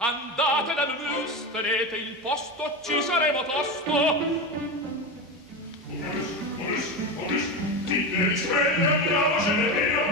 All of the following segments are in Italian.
Andate dal mus, tenete il posto, ci saremo tosto. Omus, omus, omus, ti devi svegliare, andiamo, ce ne via.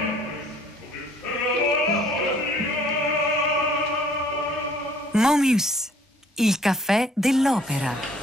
Momus, il caffè dell'opera.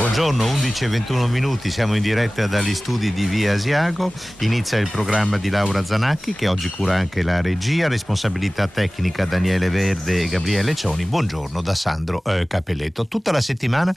Buongiorno, 11 e 21 minuti, siamo in diretta dagli studi di Via Asiago. Inizia il programma di Laura Zanacchi che oggi cura anche la regia, responsabilità tecnica Daniele Verde e Gabriele Cioni. Buongiorno da Sandro eh, Capelletto. Tutta la settimana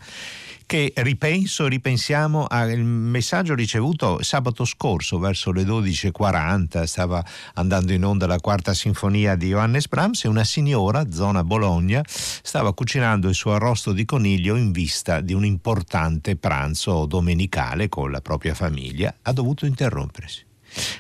che ripenso, ripensiamo al messaggio ricevuto sabato scorso verso le 12.40, stava andando in onda la quarta sinfonia di Johannes Brahms e una signora, zona Bologna, stava cucinando il suo arrosto di coniglio in vista di un importante pranzo domenicale con la propria famiglia, ha dovuto interrompersi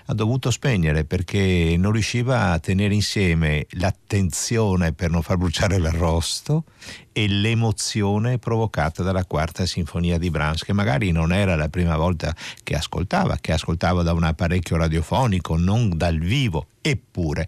ha dovuto spegnere perché non riusciva a tenere insieme l'attenzione per non far bruciare l'arrosto e l'emozione provocata dalla quarta sinfonia di Brahms, che magari non era la prima volta che ascoltava, che ascoltava da un apparecchio radiofonico, non dal vivo, eppure.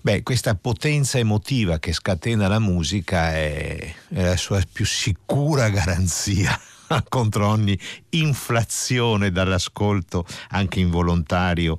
Beh, questa potenza emotiva che scatena la musica è, è la sua più sicura garanzia contro ogni inflazione dall'ascolto anche involontario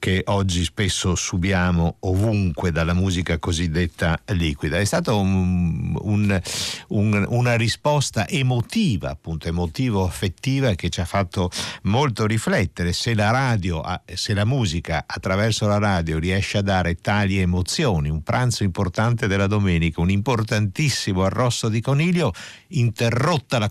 che oggi spesso subiamo ovunque dalla musica cosiddetta liquida. È stata un, un, un, una risposta emotiva, appunto emotivo-affettiva che ci ha fatto molto riflettere. Se la radio, se la musica attraverso la radio riesce a dare tali emozioni, un pranzo importante della domenica, un importantissimo arrosto di coniglio, interrotta la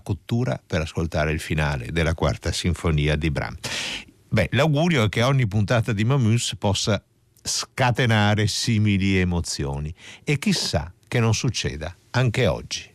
cottura per ascoltare il finale della quarta sinfonia di Brahms. Beh, l'augurio è che ogni puntata di Mamus possa scatenare simili emozioni e chissà che non succeda anche oggi.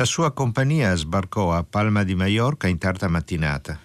La sua compagnia sbarcò a Palma di Mallorca in tarda mattinata,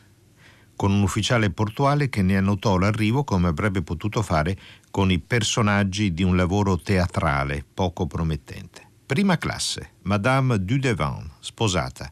con un ufficiale portuale che ne annotò l'arrivo come avrebbe potuto fare con i personaggi di un lavoro teatrale poco promettente. Prima classe, Madame Dudevant, sposata.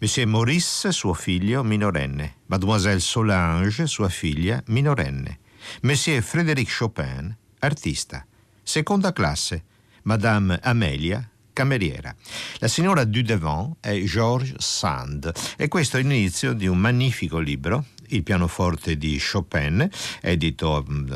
Monsieur Maurice, suo figlio, minorenne. Mademoiselle Solange, sua figlia, minorenne. Monsieur Frédéric Chopin, artista. Seconda classe, Madame Amelia, cameriera. La signora Dudevant è Georges Sand e questo è l'inizio di un magnifico libro il pianoforte di Chopin, edito mm,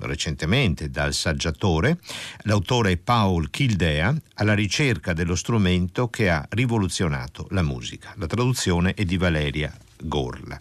recentemente dal saggiatore. L'autore è Paul Kildea, alla ricerca dello strumento che ha rivoluzionato la musica. La traduzione è di Valeria Gorla.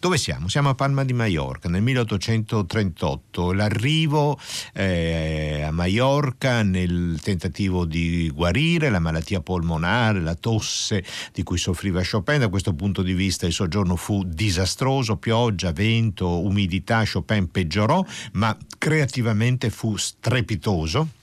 Dove siamo? Siamo a Palma di Mallorca nel 1838. L'arrivo eh, a Mallorca nel tentativo di guarire la malattia polmonare, la tosse di cui soffriva Chopin. Da questo punto di vista il soggiorno fu disastroso, pioggia, vento, umidità. Chopin peggiorò, ma creativamente fu strepitoso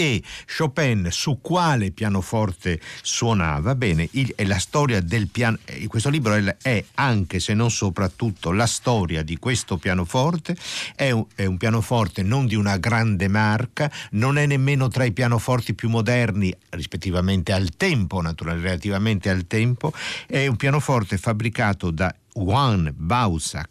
e Chopin su quale pianoforte suonava, bene, il, è la storia del piano, eh, questo libro è, è, anche se non soprattutto la storia di questo pianoforte, è un, è un pianoforte non di una grande marca, non è nemmeno tra i pianoforti più moderni rispettivamente al tempo, naturalmente relativamente al tempo, è un pianoforte fabbricato da Juan Bausa,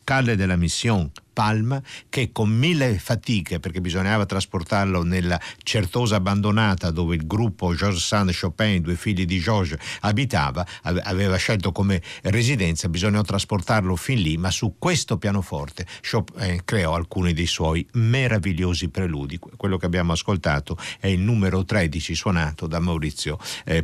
Calle della Mission, Palma, che con mille fatiche, perché bisognava trasportarlo nella certosa abbandonata dove il gruppo Georges Sand Chopin, due figli di Georges, abitava, aveva scelto come residenza, bisognò trasportarlo fin lì, ma su questo pianoforte Chopin creò alcuni dei suoi meravigliosi preludi. Quello che abbiamo ascoltato è il numero 13 suonato da Maurizio eh,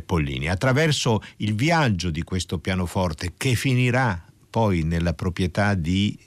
Pollini. Attraverso il viaggio di questo pianoforte che finirà poi nella proprietà di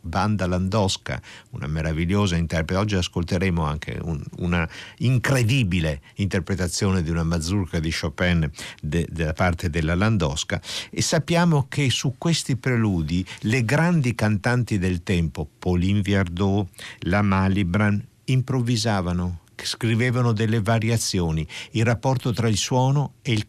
Banda Landowska, una meravigliosa interpretazione. Oggi ascolteremo anche un, una incredibile interpretazione di una mazurka di Chopin de, della parte della Landowska e sappiamo che su questi preludi le grandi cantanti del tempo, Pauline Viardot, la Malibran, improvvisavano scrivevano delle variazioni. Il rapporto tra il suono e il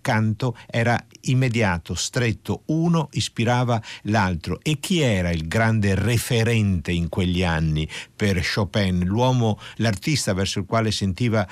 canto era immediato, stretto, uno ispirava l'altro. E chi era il grande referente in quegli anni per Chopin, l'uomo, l'artista verso il quale sentiva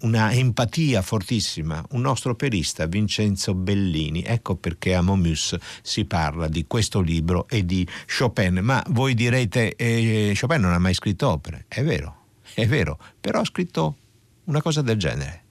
una empatia fortissima, un nostro operista, Vincenzo Bellini. Ecco perché a Momus si parla di questo libro e di Chopin. Ma voi direte, eh, Chopin non ha mai scritto opere. È vero, è vero, però ha scritto una cosa del genere.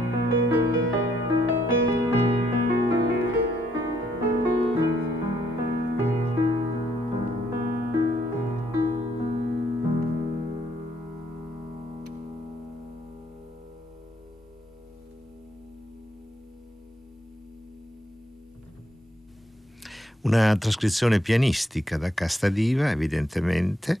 Una trascrizione pianistica da Castadiva, evidentemente,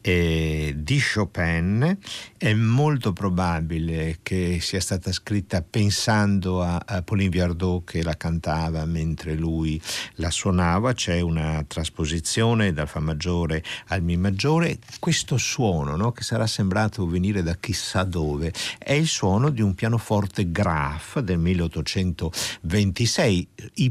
di Chopin. È molto probabile che sia stata scritta pensando a, a Pauline Viardot che la cantava mentre lui la suonava. C'è una trasposizione dal Fa maggiore al Mi maggiore. Questo suono, no, che sarà sembrato venire da chissà dove, è il suono di un pianoforte Graf del 1826. I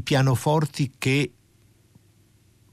pianoforti che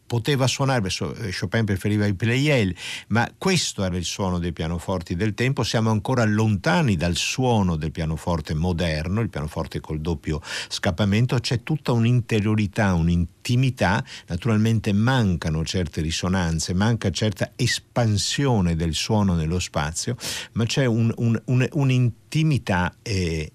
poteva suonare, eh, Chopin preferiva i Pleyel, ma questo era il suono dei pianoforti del tempo, siamo ancora lontani dal suono del pianoforte moderno, il pianoforte col doppio scappamento, c'è tutta un'interiorità, un'intimità, naturalmente mancano certe risonanze, manca certa espansione del suono nello spazio, ma c'è un, un, un, un'intimità eh,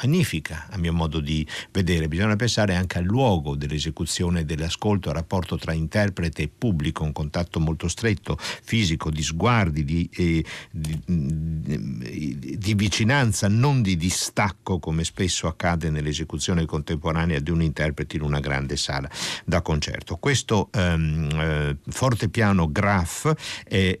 magnifica a mio modo di vedere. Bisogna pensare anche al luogo dell'esecuzione dell'ascolto, al rapporto tra interprete e pubblico, un contatto molto stretto, fisico, di sguardi, di, eh, di, di vicinanza, non di distacco come spesso accade nell'esecuzione contemporanea di un interprete in una grande sala da concerto. Questo ehm, eh, fortepiano Graf è,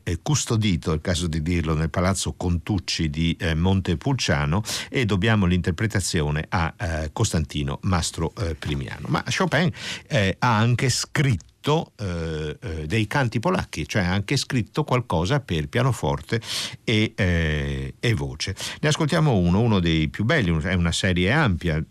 è custodito, è il caso di dirlo, nel palazzo Contucci di eh, Montepulciano e dobbiamo l'interpretazione interpretazione a eh, Costantino Mastro eh, Primiano. Ma Chopin eh, ha anche scritto eh, eh, dei canti polacchi, cioè ha anche scritto qualcosa per pianoforte e, eh, e voce. Ne ascoltiamo uno, uno dei più belli, è una serie ampia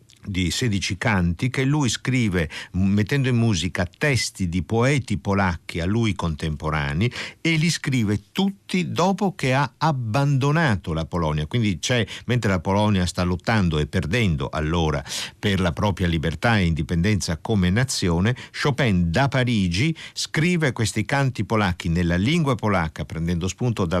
di 16 canti che lui scrive mettendo in musica testi di poeti polacchi a lui contemporanei e li scrive tutti dopo che ha abbandonato la Polonia. Quindi c'è, mentre la Polonia sta lottando e perdendo allora per la propria libertà e indipendenza come nazione, Chopin da Parigi scrive questi canti polacchi nella lingua polacca, prendendo spunto da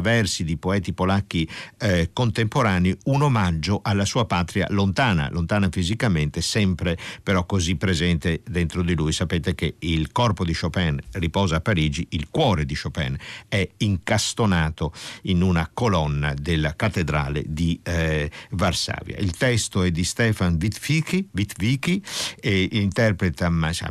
versi di poeti polacchi eh, contemporanei, un omaggio alla sua patria lontana, lontana fisicamente fisicamente, sempre però così presente dentro di lui. Sapete che il corpo di Chopin riposa a Parigi, il cuore di Chopin è incastonato in una colonna della cattedrale di eh, Varsavia. Il testo è di Stefan Witwicki, Witwicki e interpreta, a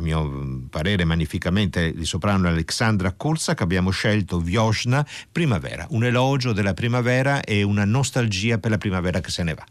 mio parere magnificamente, il soprano Alexandra Kurzak. Abbiamo scelto Vyosna, Primavera, un elogio della primavera e una nostalgia per la primavera che se ne va.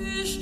Ich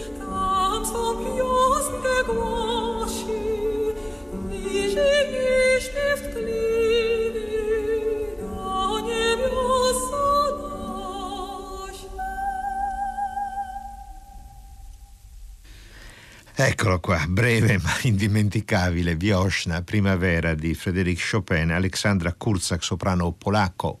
Eccolo qua, breve ma indimenticabile, Vioshna, Primavera di Frédéric Chopin, Alexandra Kurzak, soprano polacco,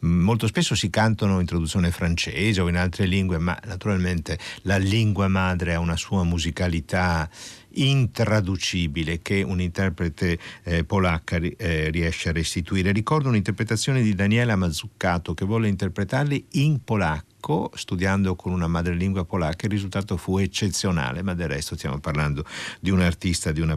molto spesso si cantano in traduzione francese o in altre lingue, ma naturalmente la lingua madre ha una sua musicalità intraducibile che un interprete eh, polacca eh, riesce a restituire. Ricordo un'interpretazione di Daniela Mazzuccato che volle interpretarli in polacco studiando con una madrelingua polacca. Il risultato fu eccezionale ma del resto stiamo parlando di un artista di una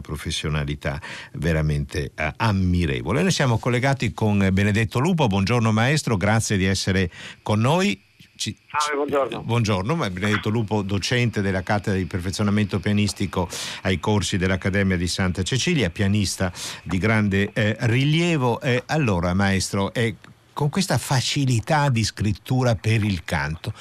professionalità veramente eh, ammirevole. Noi siamo collegati con Benedetto Lupo. Buongiorno maestro. Grazie di essere con noi ci, Ciao, buongiorno. Buongiorno, Benedetto Lupo, docente della cattedra di perfezionamento pianistico ai corsi dell'Accademia di Santa Cecilia, pianista di grande eh, rilievo. Eh, allora, maestro, eh, con questa facilità di scrittura per il canto,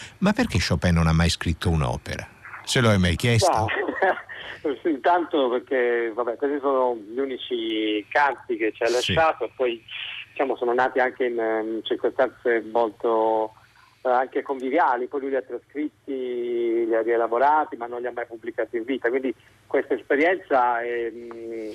ma perché Chopin non ha mai scritto un'opera? Se lo hai mai chiesto? Intanto perché vabbè, questi sono gli unici canti che ci ha lasciato sì. e poi diciamo, sono nati anche in, in circostanze molto eh, anche conviviali, poi lui li ha trascritti, li ha rielaborati, ma non li ha mai pubblicati in vita. Quindi questa esperienza è, mm,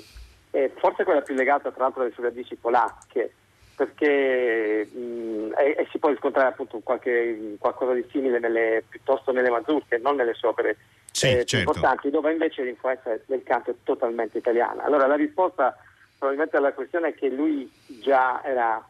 è forse quella più legata tra l'altro alle sue radici polacche, perché mh, mm, e, e, si può riscontrare appunto qualche, qualcosa di simile nelle, piuttosto nelle mazurche, non nelle sue opere sì, eh, certo. importanti, dove invece l'influenza del canto è totalmente italiana. Allora la risposta probabilmente alla questione è che lui già era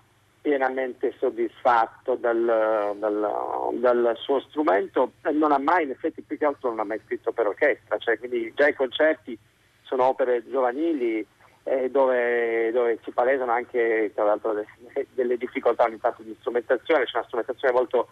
pienamente soddisfatto dal, dal, dal, suo strumento e non ha mai, in effetti più che altro non ha mai scritto per orchestra, cioè, quindi già i concerti sono opere giovanili eh, dove, dove, si palesano anche tra l'altro delle, delle difficoltà ogni di strumentazione, c'è una strumentazione molto,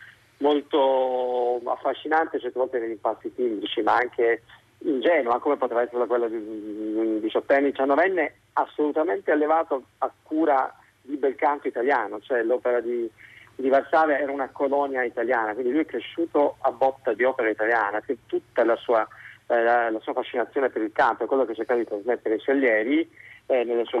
molto affascinante certe volte negli impassi timbrici ma anche ingenua come poteva essere quella di un diciottenne, diciannovenne assolutamente allevato a cura di bel canto italiano, cioè l'opera di, di Varsavia era una colonia italiana, quindi lui è cresciuto a botta di opera italiana, che tutta la sua, eh, la, la sua fascinazione per il canto, quello che cerca di trasmettere ai suoi allievi eh, nelle sue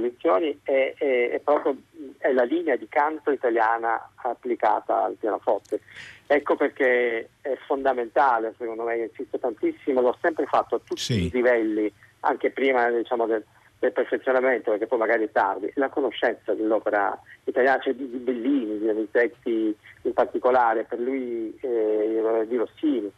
lezioni, è, è, è, proprio è la linea di canto italiana applicata al pianoforte. Ecco perché è fondamentale, secondo me, insisto tantissimo, l'ho sempre fatto a tutti sì. i livelli, anche prima diciamo, del, del perfezionamento, perché poi magari è tardi, la conoscenza dell'opera italiana, cioè di, di Bellini, di Donizetti in particolare, per lui eh, di Rossini,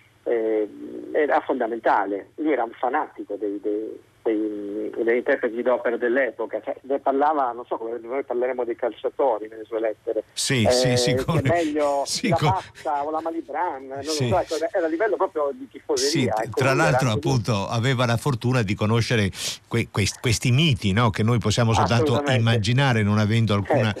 eh, era fondamentale. Lui era un fanatico dei, dei dei, degli interpreti d'opera dell'epoca, cioè, ne parlava, non so come noi parleremo dei calciatori nelle sue lettere. Sì, eh, sì, sì, come, è meglio sì, la pasta o la Malibran, non sì. lo so, ecco, era a livello proprio di tifoseria. Sì, ecco, tra l'altro appunto lui. aveva la fortuna di conoscere que, questi, questi miti no? che noi possiamo soltanto immaginare non avendo alcuna certo.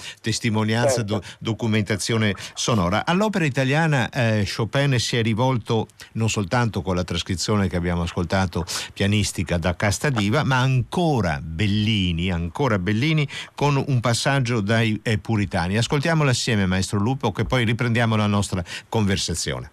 testimonianza, certo. Do, documentazione sonora. All'opera italiana eh, Chopin si è rivolto non soltanto con la trascrizione che abbiamo ascoltato pianistica da Castagnetti, Diva, ma ancora Bellini, ancora Bellini con un passaggio dai eh, puritani. Ascoltiamolo assieme, maestro Lupo, che poi riprendiamo la nostra conversazione.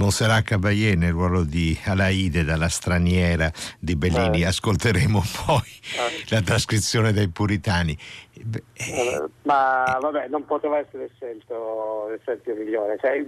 Monserrat Caballé nel ruolo di Alaide dalla straniera di Bellini. Eh. Ascolteremo poi eh. la trascrizione dei puritani. Eh, ma vabbè, non poteva essere scelto il Sergio migliore. Cioè,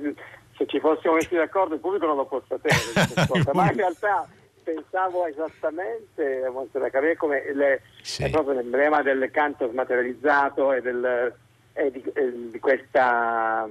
se ci fossimo messi d'accordo il pubblico non lo può sapere, ma in realtà pensavo esattamente a Monserrat Caballé come le, sì. è proprio l'emblema del canto smaterializzato e, del, e di, e di questa,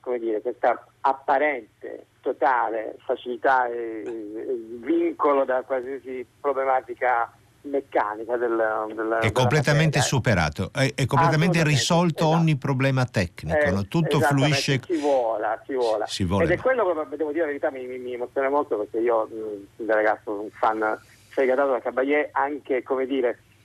come dire, questa apparente totale facilità e, e vincolo da qualsiasi problematica meccanica del, del è completamente superato è, è completamente risolto esatto. ogni problema tecnico eh, no? tutto fluisce si vola, si vola. Si vola. ed è quello che devo dire la verità mi, mi, mi emoziona molto perché io mh, da ragazzo un fan segatato da Caballé anche come dire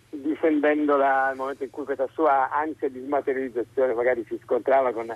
difendendola nel momento in cui questa sua ansia di smaterializzazione magari si scontrava con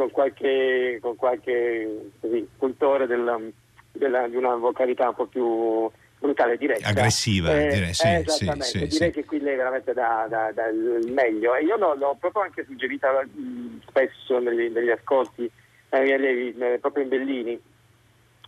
con qualche, con qualche così, cultore del, della, di una vocalità un po' più brutale, diretta. Aggressiva, eh, direi, sì, eh, esattamente. Sì, direi sì. che qui lei veramente dà, dà, dà, il meglio. E io l'ho, l'ho proprio anche suggerita mh, spesso negli, negli ascolti ai miei allievi, eh, proprio in Bellini,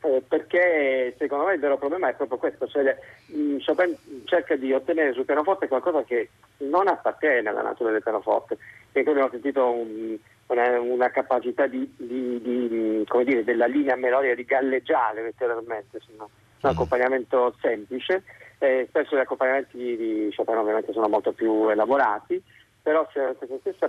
eh, perché secondo me il vero problema è proprio questo, cioè mh, Chopin cerca di ottenere sul pianoforte qualcosa che non appartiene alla natura del pianoforte, e quindi ho sentito un, una, una, capacità di, di, di, dire, della linea melodica di galleggiare letteralmente, insomma, un mm. accompagnamento semplice, eh, spesso gli accompagnamenti di Chopin ovviamente sono molto più elaborati, però c'è questa stessa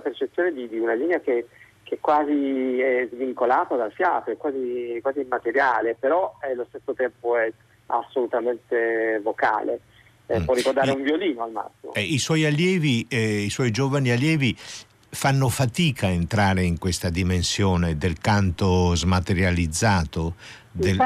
percezione di, di una linea che, che, quasi è svincolata dal fiato, è quasi, quasi immateriale, però allo stesso tempo è assolutamente vocale. Eh, mm. Può ricordare I, un violino al massimo. Eh, I suoi allievi, eh, i suoi giovani allievi fanno fatica a entrare in questa dimensione del canto smaterializzato? Del...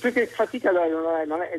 Più che fatica non è, non è,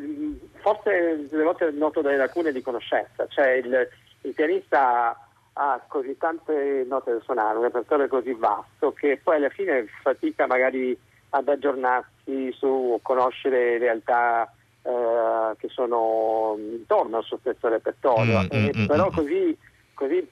forse delle volte noto delle lacune di conoscenza, cioè il, il pianista ha così tante note da suonare, un repertorio così vasto che poi alla fine fatica magari ad aggiornarsi su conoscere realtà eh, che sono intorno al suo stesso repertorio, mm, eh, mm, però mm, così così mm,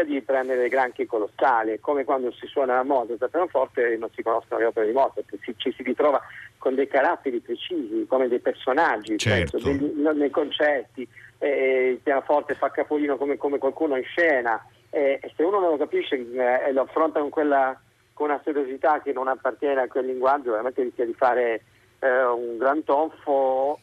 rischia di prendere granchi colossali, come quando si suona la Mozart al pianoforte e non si conoscono le opere di Mozart, si, ci si ritrova con dei caratteri precisi, come dei personaggi, certo. penso, degli, nei concerti, eh, il pianoforte fa capolino come, come qualcuno in scena eh, e se uno non lo capisce eh, e lo affronta con, quella, con una seriosità che non appartiene a quel linguaggio, veramente rischia di fare eh, un gran tonfo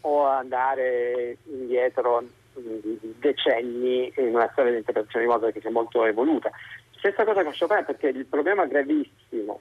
o andare indietro decenni in una storia di interpretazione di Mozart che si è molto evoluta. Stessa cosa con Chopin perché il problema gravissimo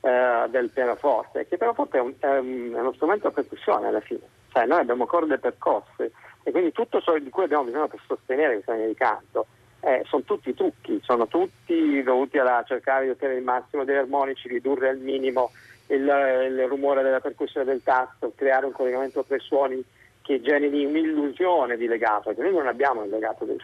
eh, del pianoforte è che il pianoforte è, un, è, un, è uno strumento a percussione alla fine, cioè noi abbiamo corde percosse e quindi tutto ciò di cui abbiamo bisogno per sostenere questa linea di canto eh, sono tutti trucchi, sono tutti dovuti a cercare di ottenere il massimo degli armonici, ridurre al minimo il, il rumore della percussione del tasto, creare un collegamento tra i suoni che generi un'illusione di legato, perché noi non abbiamo il legato del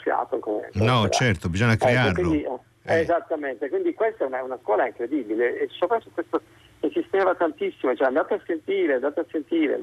fiato. Come, come no, certo, bisogna crearlo. Eh, quindi, eh. Esattamente, quindi questa è una, una scuola incredibile e soprattutto questo esisteva tantissimo, cioè andate a sentire, andate a sentire.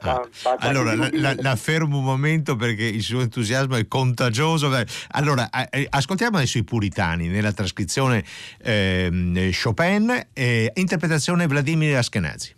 Ah, ah. Allora, la, la, la, fermo un momento perché il suo entusiasmo è contagioso. Allora, eh, ascoltiamo adesso i puritani nella trascrizione eh, Chopin, eh, interpretazione Vladimir Askenazi.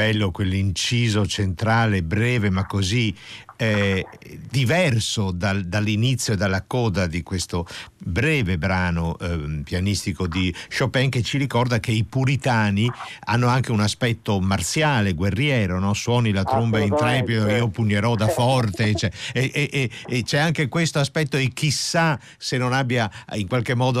Bello quell'inciso centrale, breve ma così eh, diverso dal, dall'inizio e dalla coda di questo breve brano eh, pianistico di Chopin che ci ricorda che i puritani hanno anche un aspetto marziale, guerriero, no? suoni la tromba intrepido, io pugnerò da forte, cioè, e, e, e, e, c'è anche questo aspetto e chissà se non abbia in qualche modo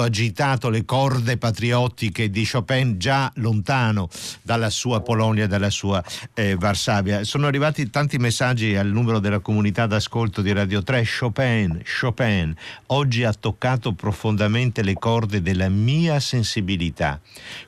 agitato le corde patriottiche di Chopin già lontano dalla sua Polonia, dalla sua eh, Varsavia. Sono arrivati tanti messaggi al numero della comunità d'ascolto di Radio 3, Chopin, Chopin, oggi ha toccato profondamente le corde della mia sensibilità.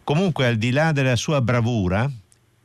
Comunque, al di là della sua bravura,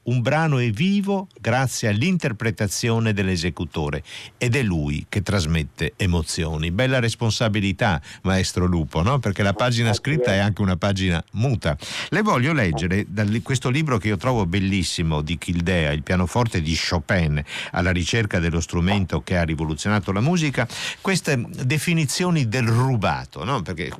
un brano è vivo grazie all'interpretazione dell'esecutore ed è lui che trasmette emozioni. Bella responsabilità, maestro Lupo, no? perché la pagina scritta è anche una pagina muta. Le voglio leggere questo libro che io trovo bellissimo di Kildea, il pianoforte di Chopin, alla ricerca dello strumento che ha rivoluzionato la musica, queste definizioni del rubato, no? perché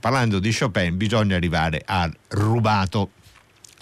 parlando di Chopin bisogna arrivare al rubato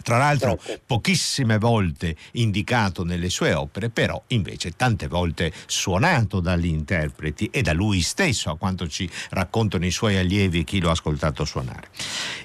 tra l'altro pochissime volte indicato nelle sue opere, però invece tante volte suonato dagli interpreti e da lui stesso, a quanto ci raccontano i suoi allievi chi lo ha ascoltato suonare.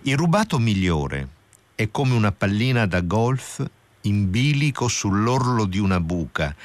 Il rubato migliore è come una pallina da golf in bilico sull'orlo di una buca,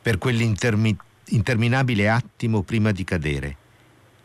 per quell'interminabile attimo prima di cadere.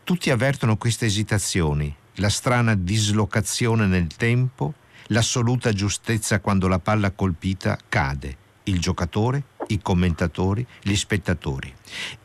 Tutti avvertono queste esitazioni, la strana dislocazione nel tempo, l'assoluta giustezza quando la palla colpita cade, il giocatore, i commentatori, gli spettatori.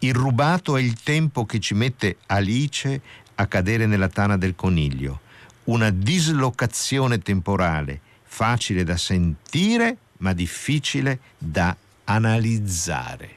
Il rubato è il tempo che ci mette Alice a cadere nella tana del coniglio, una dislocazione temporale, facile da sentire ma difficile da analizzare.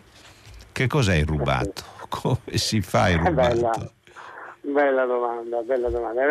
Che cos'è il rubato? Come si fa il rubato? Bella domanda, bella domanda.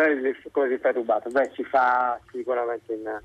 Come si fa rubato? Beh, si fa sicuramente in,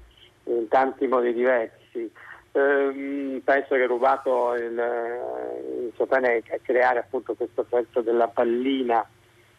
in tanti modi diversi. Ehm, penso che rubato il, il Sopene è creare appunto questo effetto della pallina,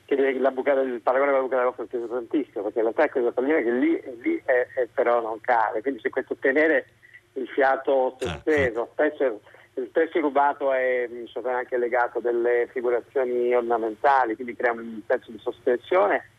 che la bucata, il paragone con la bucata dell'osso è tantissimo, perché la tecnica della pallina che lì, lì è, è però non cade, quindi c'è questo tenere il fiato sospeso. Ah, ah. Spesso il testo rubato è anche legato a delle figurazioni ornamentali, quindi crea un senso di sospensione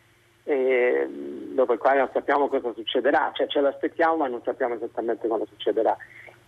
e, dopo il quale non sappiamo cosa succederà, cioè ce l'aspettiamo ma non sappiamo esattamente cosa succederà.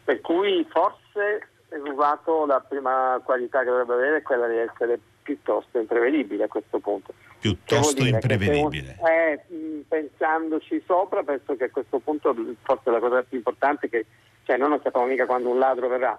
Per cui forse il rubato la prima qualità che dovrebbe avere è quella di essere piuttosto imprevedibile a questo punto. Piuttosto imprevedibile. Un, eh, pensandoci sopra, penso che a questo punto forse la cosa più importante è che cioè, noi non sappiamo mica quando un ladro verrà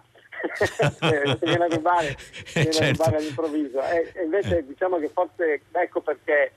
se viene a rubare, viene certo. a rubare all'improvviso. E, e invece diciamo che forse ecco perché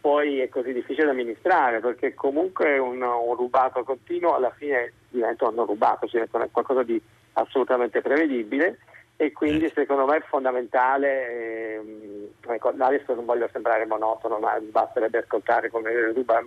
poi è così difficile da amministrare, perché comunque un, un rubato continuo alla fine diventa un non rubato, cioè qualcosa di assolutamente prevedibile e quindi secondo me è fondamentale, ehm, ecco, adesso non voglio sembrare monotono, ma basterebbe ascoltare come rubare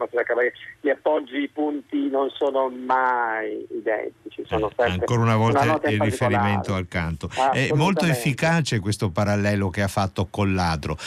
gli appoggi, i punti non sono mai identici. Sono eh, ancora una volta una il riferimento al canto. È molto efficace questo parallelo che ha fatto col ladro.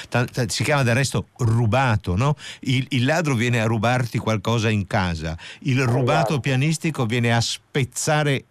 si chiama del resto rubato, no? Il, il, ladro viene a rubarti qualcosa in casa, il rubato esatto. pianistico viene a spezzare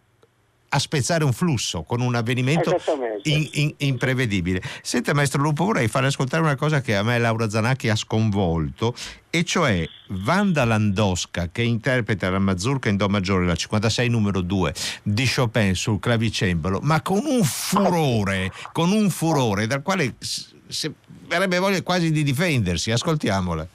a spezzare un flusso con un avvenimento in, in, imprevedibile. Senta, maestro Lupo, vorrei fare ascoltare una cosa che a me Laura Zanacchi ha sconvolto, e cioè Wanda Landowska, che interpreta la mazurka in Do maggiore, la 56 numero 2 di Chopin sul clavicembalo, ma con un furore, con un furore dal quale se, avrebbe voglia quasi di difendersi. Ascoltiamola.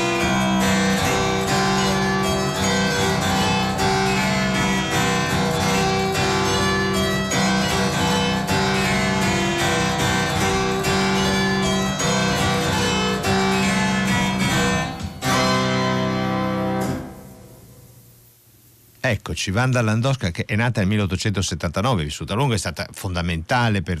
Eccoci, Wanda Landowska che è nata nel 1879, vissuta a lungo, è stata fondamentale per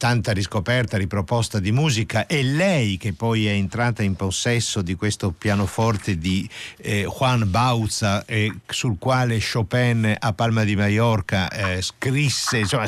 tanta riscoperta, riproposta di musica e lei che poi è entrata in possesso di questo pianoforte di eh, Juan Bauza eh, sul quale Chopin a Palma di Mallorca eh, scrisse, insomma,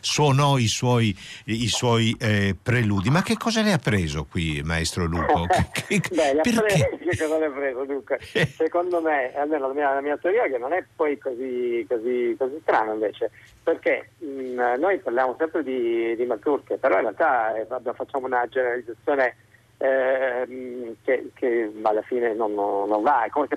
suonò i suoi, i suoi eh, preludi. Ma che cosa le ha preso qui, maestro Lupo? Che, che, Beh, perché? che cosa le ha preso Dunque, Secondo me, almeno la mia, la mia, teoria che non è poi così, così, così strana invece, perché mh, mm, noi parliamo sempre di, di turche, però in realtà eh, facciamo una generalizzazione eh, che, che, alla fine non, non, va, è come se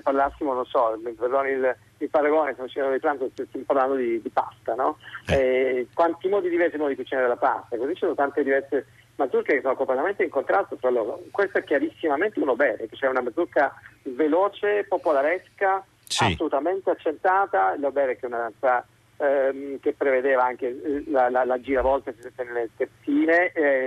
parlassimo, non so, perdoni il, il paragone, se facciamo di pranzo stiamo parlando di, di pasta, no? Eh. quanti modi diversi di cucinare la pasta, così ci sono tante diverse mazurche che sono completamente in contrasto tra loro. Questo è chiarissimamente uno bene, che c'è una mazurka veloce, popolaresca, sì. assolutamente accentata, l'Obere che è una danza ehm, che prevedeva anche eh, la, la, la giravolta nelle terzine, eh,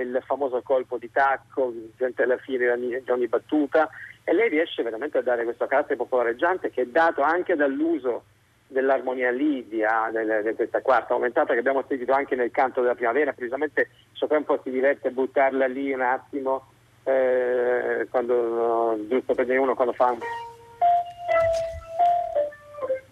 il famoso colpo di tacco presente alla fine di ogni battuta. E lei riesce veramente a dare questo carattere popolareggiante che è dato anche dall'uso dell'armonia lidia, di questa quarta aumentata che abbiamo sentito anche nel canto della primavera, precisamente Chopin un po' si diverte a buttarla lì un attimo, eh, quando, giusto per dire uno quando fa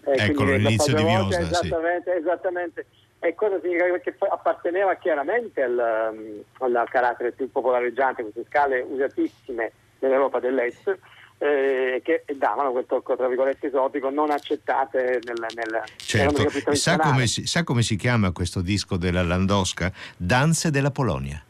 eh, Eccolo l'inizio di Viosa. Esattamente, sì. esattamente. E cosa significa? Perché apparteneva chiaramente al, um, al carattere più popolareggiante, queste scale usatissime nell'Europa dell'Est. Eh, che davano quel tocco tra virgolette esotico non accettate nel, nel, certo. sa, come si, sa come si chiama questo disco della Landowska? Danze della Polonia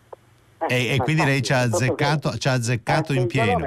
eh, e, e, quindi lei ci ha azzeccato, ci ha azzeccato in pieno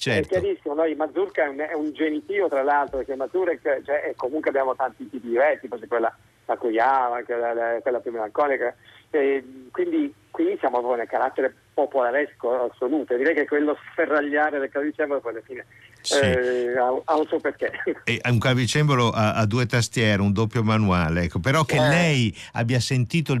certo. è chiarissimo, noi Mazurka è un, è un, genitivo tra l'altro, perché Mazurek, cioè, comunque abbiamo tanti tipi diversi, c'è quella la Kuyama, quella, quella più melanconica, e quindi qui siamo proprio nel carattere popolaresco assoluto, direi che quello sferragliare del clavicembalo poi alla fine sì. eh, ha, un suo perché. E un clavicembalo a, a, due tastiere, un doppio manuale, ecco. però che eh. lei abbia sentito il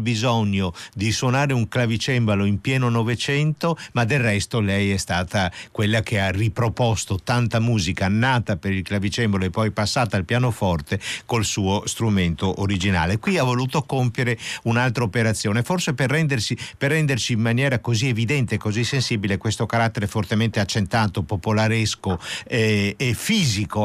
bisogno di suonare un clavicembalo in pieno Novecento, ma del resto lei è stata quella che ha riproposto tanta musica nata per il clavicembalo e poi passata al pianoforte col suo strumento originale. Qui ha voluto compiere un'altra operazione, forse per rendersi, per renderci in maniera così evidente così sensibile questo carattere fortemente accentato, popolaresco eh, e fisico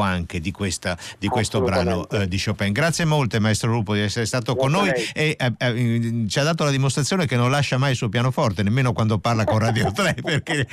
anche di, questa, di questo brano eh, di Chopin. Grazie molte maestro Lupo di essere stato Grazie con noi e eh, eh, ci ha dato la dimostrazione che non lascia mai il suo pianoforte, nemmeno quando parla con Radio 3 perché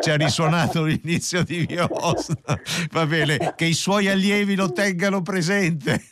ci ha risuonato l'inizio di Viosta. Va bene, che i suoi allievi lo tengano presente.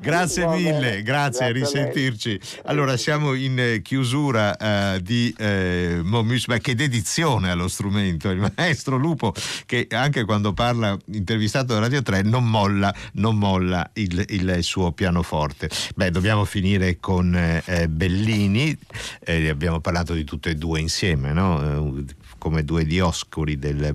grazie mille, grazie, a risentirci. Allora siamo in eh, chiusura eh, di eh, Momus, ma che dedizione allo strumento, il maestro Lupo che anche quando parla intervistato da Radio 3 non molla, non molla il, il, suo pianoforte. Beh, dobbiamo finire con eh, Bellini, eh, abbiamo parlato di tutte e due insieme, no? Come due dioscuri del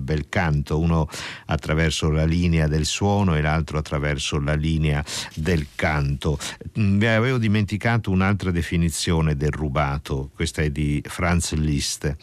bel canto, uno attraverso la linea del suono e l'altro attraverso la linea del canto. Mi mm, avevo dimenticato un'altra definizione del rubato, questa è di Franz Liszt.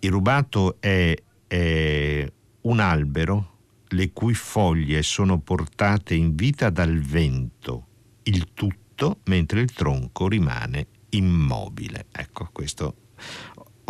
Il rubato è, è un albero le cui foglie sono portate in vita dal vento, il tutto mentre il tronco rimane immobile. Ecco, questo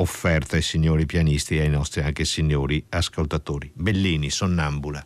offerta ai signori pianisti e ai nostri anche signori ascoltatori. Bellini, sonnambula.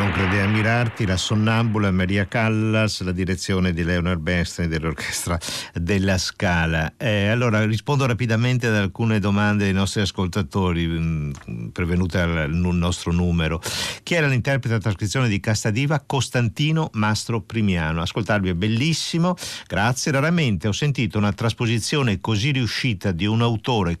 Ma non crede a mirarti, la sonnambula Maria Callas, la direzione di Leonard Bernstein dell'orchestra della Scala. Eh, allora rispondo rapidamente ad alcune domande dei nostri ascoltatori mh, mm, pervenute al nostro numero. Chi era l'interprete della trascrizione di Castadiva? Costantino Mastro Primiano. Ascoltarvi è bellissimo, grazie. Raramente ho sentito una trasposizione così riuscita di un autore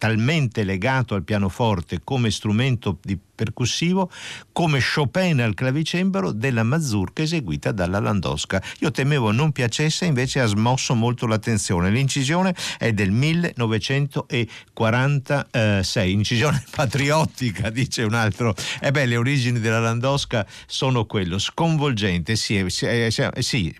talmente legato al pianoforte come strumento di percussivo come Chopin al clavicembalo della mazurka eseguita dalla Landowska. Io temevo non piacesse, invece ha smosso molto l'attenzione. L'incisione è del 1946, incisione patriottica, dice un altro. E eh beh, le origini della Landowska sono quello, sconvolgente, sì, è, è, sì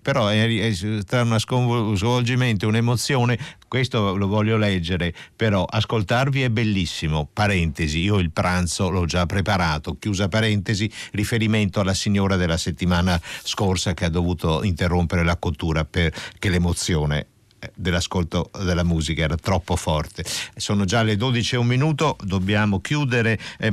però è, tra uno sconvolgimento e un'emozione questo lo voglio leggere, però ascoltarvi è bellissimo. Parentesi, io il pranzo l'ho già preparato preparato, chiusa parentesi, riferimento alla signora della settimana scorsa che ha dovuto interrompere la cottura perché l'emozione eh, dell'ascolto della musica era troppo forte. Sono già le 12 e un minuto, dobbiamo chiudere eh,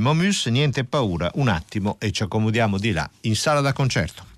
Momus, niente paura, un attimo e ci accomodiamo di là in sala da concerto.